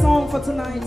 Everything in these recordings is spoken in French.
song for tonight.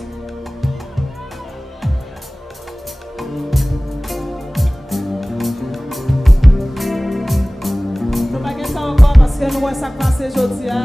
Nous pas ça encore parce que nous voyons ça passer aujourd'hui. hein.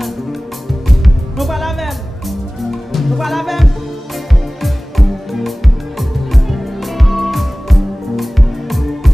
Nous pas la même. Nous pas la même.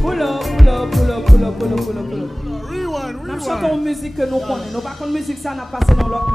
Pull up, pull up, pull up, pull up, pull up, pull up, pull up. Rewind, Nous chantons rewind. une musique que nous connaissons. Nous pas connaissons musique ça, n'a passé dans l'autre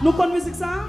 Nou kon mizik sa?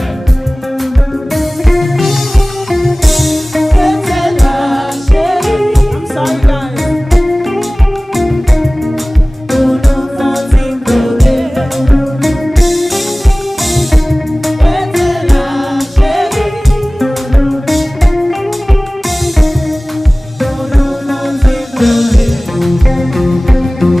Música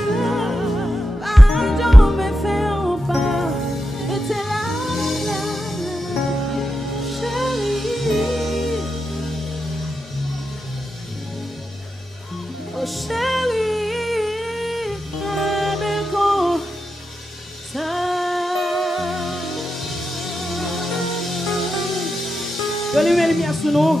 Galinho ele me assinou.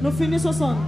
No fini seu sono.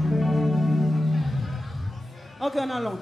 Ok, não, não.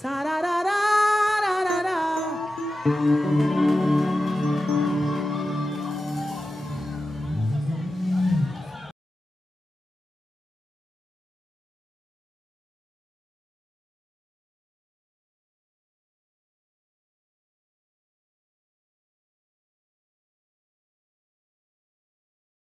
Tarararararara.